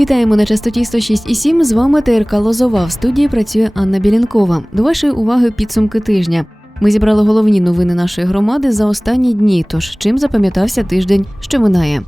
Вітаємо на частоті 106,7. З вами ТРК Лозова. В студії працює Анна Білінкова. До вашої уваги підсумки тижня. Ми зібрали головні новини нашої громади за останні дні. Тож чим запам'ятався тиждень, що минає.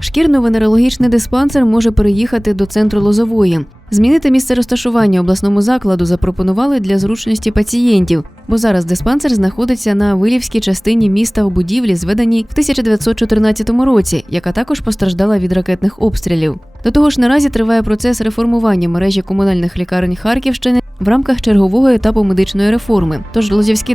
Шкірно-венерологічний диспансер може переїхати до центру Лозової. Змінити місце розташування обласному закладу запропонували для зручності пацієнтів, бо зараз диспансер знаходиться на вилівській частині міста у будівлі, зведеній в 1914 році, яка також постраждала від ракетних обстрілів. До того ж, наразі триває процес реформування мережі комунальних лікарень Харківщини в рамках чергового етапу медичної реформи. Тож Лозівський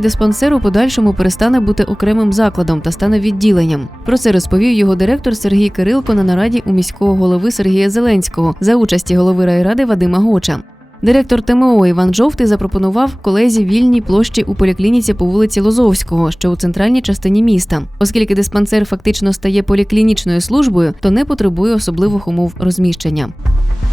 диспансер у подальшому перестане бути окремим закладом та стане відділенням. Про це розповів його директор Сергій Кирилко на нараді у міського голови Сергія Зеленського за участі голови райради Вадима Гоча. Директор ТМО Іван Жовтий запропонував колезі вільній площі у поліклініці по вулиці Лозовського, що у центральній частині міста. Оскільки диспансер фактично стає поліклінічною службою, то не потребує особливих умов розміщення.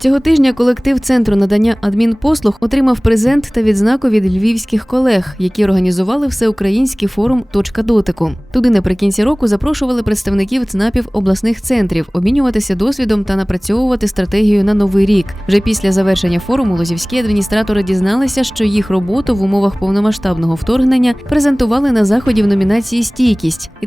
Цього тижня колектив центру надання адмінпослуг отримав презент та відзнаку від львівських колег, які організували всеукраїнський форум Точка дотику. Туди наприкінці року запрошували представників ЦНАПів обласних центрів обмінюватися досвідом та напрацьовувати стратегію на новий рік. Вже після завершення форуму лозівські адміністратори дізналися, що їх роботу в умовах повномасштабного вторгнення презентували на заході в номінації Стійкість, і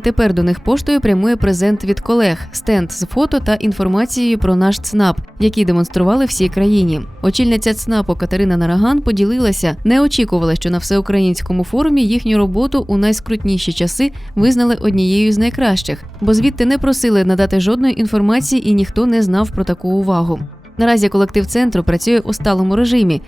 тепер до них поштою прямує презент від колег, стенд з фото та інформацією про наш ЦНАП, який демонстрували всій країні. Очільниця ЦНАПу Катерина Нараган поділилася, не очікувала, що на всеукраїнському форумі їхню роботу у найскрутніші часи визнали однією з найкращих, бо звідти не просили надати жодної інформації і ніхто не знав про таку увагу. Наразі колектив центру працює у сталому режимі.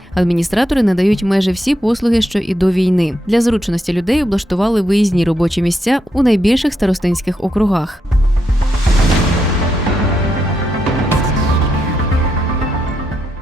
Адміністратори надають майже всі послуги, що і до війни. Для зручності людей облаштували виїзні робочі місця у найбільших старостинських округах.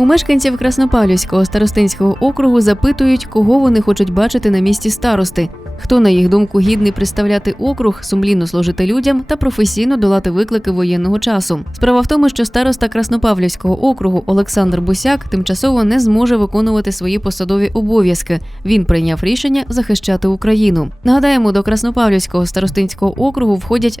У мешканців Краснопавлівського старостинського округу запитують, кого вони хочуть бачити на місці старости. Хто, на їх думку, гідний представляти округ, сумлінно служити людям та професійно долати виклики воєнного часу. Справа в тому, що староста Краснопавлівського округу Олександр Бусяк тимчасово не зможе виконувати свої посадові обов'язки. Він прийняв рішення захищати Україну. Нагадаємо, до Краснопавлівського старостинського округу входять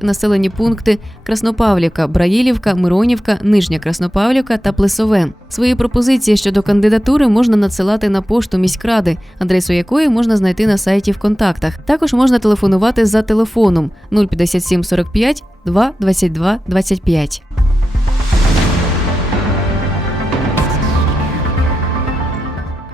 населені пункти Краснопавлівка, Браїлівка, Миронівка, Нижня Краснопавлівка та Плесове. Свої пропозиції щодо кандидатури можна надсилати на пошту міськради, адресу якої можна знайти на сайті в контактах. Також можна телефонувати за телефоном 057 45 2 22 25.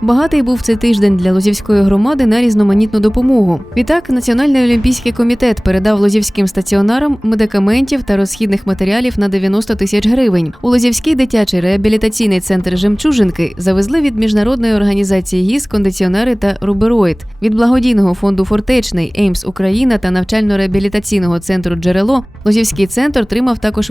Багатий був цей тиждень для Лозівської громади на різноманітну допомогу. Відтак, Національний олімпійський комітет передав лозівським стаціонарам медикаментів та розхідних матеріалів на 90 тисяч гривень. У Лозівський дитячий реабілітаційний центр Жемчужинки завезли від міжнародної організації ГІС кондиціонери та рубероїд. Від благодійного фонду Фортечний Еймс Україна та навчально-реабілітаційного центру Джерело Лозівський центр тримав також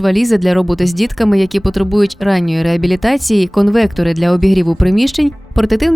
валізи для роботи з дітками, які потребують ранньої реабілітації, конвектори для обігріву приміщень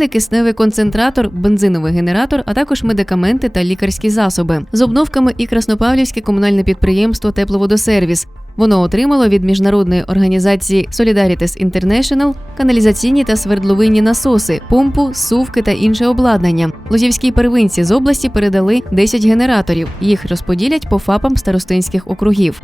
портативний кисневий концентратор, бензиновий генератор, а також медикаменти та лікарські засоби з обновками і Краснопавлівське комунальне підприємство Тепловодосервіс. Воно отримало від міжнародної організації Solidarities International каналізаційні та свердловинні насоси, помпу, сувки та інше обладнання. Лозівській первинці з області передали 10 генераторів. Їх розподілять по ФАПам старостинських округів.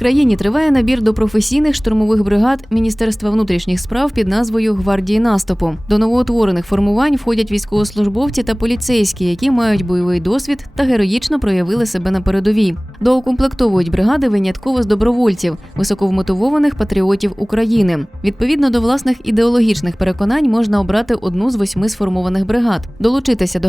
Країні триває набір до професійних штурмових бригад Міністерства внутрішніх справ під назвою Гвардії наступу. До новоутворених формувань входять військовослужбовці та поліцейські, які мають бойовий досвід та героїчно проявили себе на передовій. Доукомплектовують бригади винятково з добровольців, високовмотивованих патріотів України. Відповідно до власних ідеологічних переконань можна обрати одну з восьми сформованих бригад. Долучитися до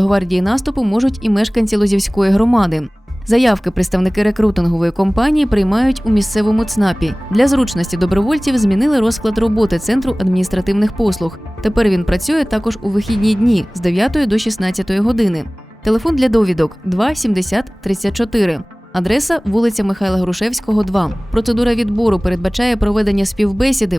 гвардії наступу можуть і мешканці Лозівської громади. Заявки представники рекрутингової компанії приймають у місцевому ЦНАПі. Для зручності добровольців змінили розклад роботи центру адміністративних послуг. Тепер він працює також у вихідні дні з 9 до 16 години. Телефон для довідок 2 70 34. Адреса вулиця Михайла Грушевського, 2. Процедура відбору передбачає проведення співбесіди,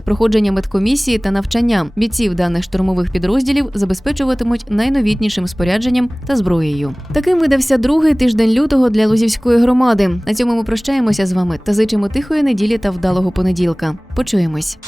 проходження медкомісії та навчання. Бійців даних штурмових підрозділів забезпечуватимуть найновітнішим спорядженням та зброєю. Таким видався другий тиждень лютого для Лузівської громади. На цьому ми прощаємося з вами та зичимо тихої неділі та вдалого понеділка. Почуємось.